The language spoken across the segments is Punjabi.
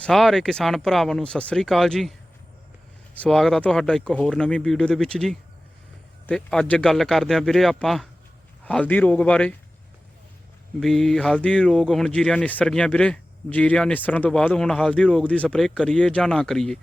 ਸਾਰੇ ਕਿਸਾਨ ਭਰਾਵਾਂ ਨੂੰ ਸਤਿ ਸ੍ਰੀ ਅਕਾਲ ਜੀ। ਸਵਾਗਤ ਆ ਤੁਹਾਡਾ ਇੱਕ ਹੋਰ ਨਵੀਂ ਵੀਡੀਓ ਦੇ ਵਿੱਚ ਜੀ। ਤੇ ਅੱਜ ਗੱਲ ਕਰਦੇ ਆਂ ਵੀਰੇ ਆਪਾਂ ਹਲਦੀ ਰੋਗ ਬਾਰੇ। ਵੀ ਹਲਦੀ ਰੋਗ ਹੁਣ ਜੀਰੀਆਂ ਨਿਸਰ ਗਈਆਂ ਵੀਰੇ। ਜੀਰੀਆਂ ਨਿਸਰਨ ਤੋਂ ਬਾਅਦ ਹੁਣ ਹਲਦੀ ਰੋਗ ਦੀ ਸਪਰੇਅ ਕਰੀਏ ਜਾਂ ਨਾ ਕਰੀਏ।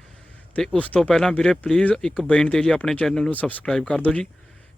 ਤੇ ਉਸ ਤੋਂ ਪਹਿਲਾਂ ਵੀਰੇ ਪਲੀਜ਼ ਇੱਕ ਬੇਨਤੀ ਜੀ ਆਪਣੇ ਚੈਨਲ ਨੂੰ ਸਬਸਕ੍ਰਾਈਬ ਕਰ ਦਿਓ ਜੀ।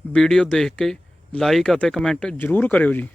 ਵੀਡੀਓ ਦੇਖ ਕੇ ਲਾਈਕ ਅਤੇ ਕਮੈਂਟ ਜ਼ਰੂਰ ਕਰਿਓ ਜੀ।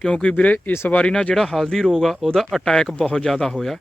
ਕਿਉਂਕਿ ਵੀਰੇ ਇਸ ਵਾਰੀ ਨਾ ਜਿਹੜਾ ਹਲਦੀ ਰੋਗ ਆ, ਉਹਦਾ ਅਟੈਕ ਬਹੁਤ ਜ਼ਿਆਦਾ ਹੋਇਆ।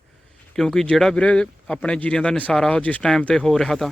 ਕਿਉਂਕਿ ਜਿਹੜਾ ਵੀਰੇ ਆਪਣੇ ਜੀਰੀਆਂ ਦਾ ਨਿਸਾਰਾ ਜਿਸ ਟਾਈਮ ਤੇ ਹੋ ਰਿਹਾ ਤਾਂ,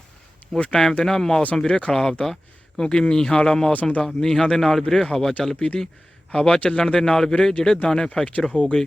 ਉਸ ਟਾਈਮ ਤੇ ਨਾ ਮੌਸਮ ਵੀਰੇ ਖਰਾਬ ਤਾ, ਕਿਉਂਕਿ ਮੀਂਹਾਂ ਵਾਲਾ ਮੌਸਮ ਦਾ ਮੀਂਹਾਂ ਦੇ ਨਾਲ ਵੀਰੇ ਹਵਾ ਚੱਲ ਪਈ ਤੀ। ਹਵਾ ਚੱਲਣ ਦੇ ਨਾਲ ਵੀਰੇ ਜਿਹੜੇ ਦਾਣੇ ਫ੍ਰੈਕਚਰ ਹੋ ਗਏ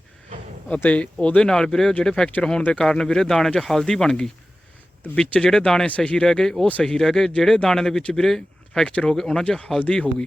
ਅਤੇ ਉਹਦੇ ਨਾਲ ਵੀਰੇ ਜਿਹੜੇ ਫ੍ਰੈਕਚਰ ਹੋਣ ਦੇ ਕਾਰਨ ਵੀਰੇ ਦਾਣੇ 'ਚ ਹਲਦੀ ਬਣ ਗਈ। ਤੇ ਵਿੱਚ ਜਿਹੜੇ ਦਾਣੇ ਸਹੀ ਰਹਿ ਗਏ, ਉਹ ਸਹੀ ਰਹਿ ਗਏ, ਜਿਹੜੇ ਦਾਣੇ ਦੇ ਵਿੱਚ ਵੀਰੇ ਫ੍ਰੈਕਚਰ ਹੋ ਗਏ, ਉਹਨਾਂ 'ਚ ਹਲਦੀ ਹੋ ਗਈ।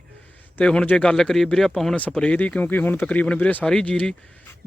ਤੇ ਹੁਣ ਜੇ ਗੱਲ ਕਰੀਏ ਵੀਰੇ ਆਪਾਂ ਹੁਣ ਸਪਰੇਅ ਦੀ, ਕਿਉਂਕਿ ਹੁਣ ਤਕਰੀਬਨ ਵੀਰੇ ਸਾਰੀ ਜੀਰੀ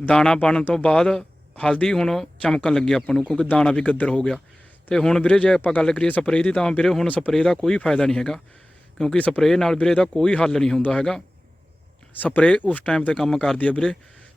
ਦਾਣਾ ਬਣਨ ਤੋਂ ਬਾਅਦ ਹਲਦੀ ਹੁਣ ਚਮਕਣ ਲੱਗੀ ਆਪਾਂ ਨੂੰ, ਕਿਉਂਕਿ ਦਾਣਾ ਵੀ ਗੱਦਰ ਹੋ ਗਿਆ। ਤੇ ਹੁਣ ਵੀਰੇ ਜੇ ਆਪਾਂ ਗੱਲ ਕਰੀਏ ਸਪਰੇਅ ਦੀ ਤਾਂ ਵੀਰੇ ਹੁਣ ਸਪਰੇਅ ਦਾ ਕੋਈ ਫਾਇਦਾ ਨਹੀਂ ਹੈਗਾ, ਕਿਉਂਕਿ ਸਪਰੇਅ ਨਾਲ ਵੀਰੇ ਦਾ ਕੋਈ ਹੱਲ ਨਹੀਂ ਹੁੰਦਾ ਹੈਗਾ। ਸਪਰੇਅ ਉਸ ਟਾਈਮ ਤੇ ਕੰਮ ਕਰਦੀ ਹੈ ਵੀਰੇ,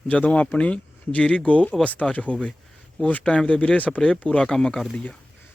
ਜਦੋਂ ਆਪਣੀ ਜੀਰੀ ਗੋ ਅਵਸਥਾ 'ਚ ਹੋਵੇ, ਉਸ ਟਾਈਮ ਤੇ ਵੀਰੇ ਸਪਰੇਅ ਪੂਰਾ ਕੰਮ ਕਰਦੀ ਆ।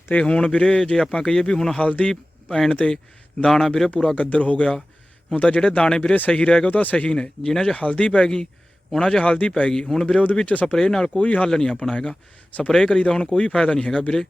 ਤੇ ਹੁਣ ਵੀਰੇ ਜੇ ਆਪਾਂ ਕਹੀਏ ਵੀ ਹੁਣ ਹਲਦੀ ਪੈਣ ਤੇ ਦਾਣਾ ਵੀਰੇ ਪੂਰਾ ਗੱਦਰ ਹੋ ਗਿਆ, ਹੁਣ ਤਾਂ ਜਿਹੜੇ ਦਾਣੇ ਵੀਰੇ ਸਹੀ ਰਹਿ ਗਏ ਉਹ ਤਾਂ ਸਹੀ ਨੇ, ਜਿਨ੍ਹਾਂ 'ਚ ਹਲਦੀ ਪੈ ਗਈ ਉਹਨਾਂ 'ਚ ਹਲਦੀ ਪੈ ਗਈ। ਹੁਣ ਵੀਰੇ ਉਹਦੇ ਵਿੱਚ ਸਪਰੇਅ ਨਾਲ ਕੋਈ ਹੱਲ ਨਹੀਂ ਆਪਣਾ ਹੈਗਾ। ਸਪਰੇਅ ਕਰੀਦਾ ਹੁਣ ਕੋਈ ਫਾਇਦਾ ਨਹੀਂ ਹੈਗਾ ਵੀਰੇ।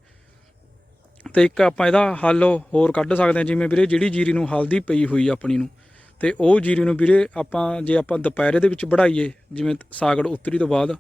ਤੇ ਇੱਕ ਆਪਾਂ ਇਹਦਾ ਹੱਲ ਹੋਰ ਕੱਢ ਸਕਦੇ ਹਾਂ, ਜਿਵੇਂ ਵੀਰੇ ਜਿਹੜੀ ਜੀਰੀ ਨੂੰ ਹਲਦੀ ਪਈ ਹੋਈ ਆਪਣੀ ਨੂੰ। ਤੇ ਉਹ ਜੀਰੀ ਨੂੰ ਵੀਰੇ ਆਪਾਂ ਜੇ ਆਪਾਂ ਦੁਪਹਿਰੇ ਦੇ ਵਿੱਚ ਵਢਾਈਏ ਜਿਵੇਂ ਸਾਗੜ ਉਤਰੀ ਤੋਂ ਬਾਅਦ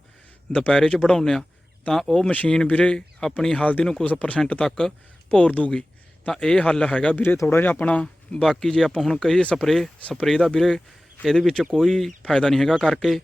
ਦੁਪਹਿਰੇ 'ਚ ਵਢਾਉਂਦੇ ਆ ਤਾਂ ਉਹ ਮਸ਼ੀਨ ਵੀਰੇ ਆਪਣੀ ਹਲਦੀ ਨੂੰ ਕੁਝ ਪਰਸੈਂਟ ਤੱਕ ਭੋਰ ਦੂਗੀ ਤਾਂ ਇਹ ਹੱਲ ਹੈਗਾ ਵੀਰੇ ਥੋੜਾ ਜਿਹਾ ਆਪਣਾ। ਬਾਕੀ ਜੇ ਆਪਾਂ ਹੁਣ ਕਹੀਏ ਸਪਰੇ ਸਪਰੇ ਦਾ ਵੀਰੇ ਇਹਦੇ ਵਿੱਚ ਕੋਈ ਫਾਇਦਾ ਨਹੀਂ ਹੈਗਾ ਕਰਕੇ।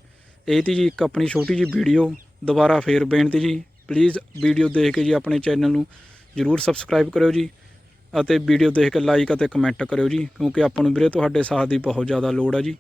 ਇਹ ਤੀ ਜੀ ਇੱਕ ਆਪਣੀ ਛੋਟੀ ਜੀ ਵੀਡੀਓ, ਦੁਬਾਰਾ ਫੇਰ ਬੇਨਤੀ ਜੀ ਪਲੀਜ਼ ਵੀਡੀਓ ਦੇਖ ਕੇ ਜੀ ਆਪਣੇ ਚੈਨਲ ਨੂੰ ਜਰੂਰ ਸਬਸਕ੍ਰਾਈਬ ਕਰਿਓ ਜੀ ਅਤੇ ਵੀਡੀਓ ਦੇਖ ਕੇ ਲਾਈਕ ਅਤੇ ਕਮੈਂਟ ਕਰਿਓ ਜੀ, ਕਿਉਂਕਿ ਆਪਾਂ ਨੂੰ ਵੀਰੇ ਤੁਹਾਡੇ ਸਾਥ ਦੀ ਬਹੁਤ ਜ਼ਿਆਦਾ ਲੋੜ ਹੈ ਜੀ।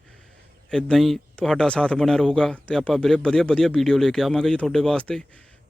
ਇਦਾਂ ਹੀ ਤੁਹਾਡਾ ਸਾਥ ਬਣਿਆ ਰਹੂਗਾ ਤੇ ਆਪਾਂ ਵੀਰੇ ਵਧੀਆ ਵਧੀਆ ਵੀਡੀਓ ਲੈ ਕੇ ਆਵਾਂਗੇ ਜੀ ਤੁਹਾਡੇ ਵਾਸਤੇ।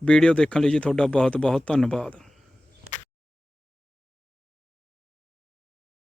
ਵੀਡੀਓ ਦੇਖਣ ਲਈ ਜੀ ਤੁਹਾਡਾ ਬਹੁਤ ਬਹੁਤ ਧੰਨਵਾਦ।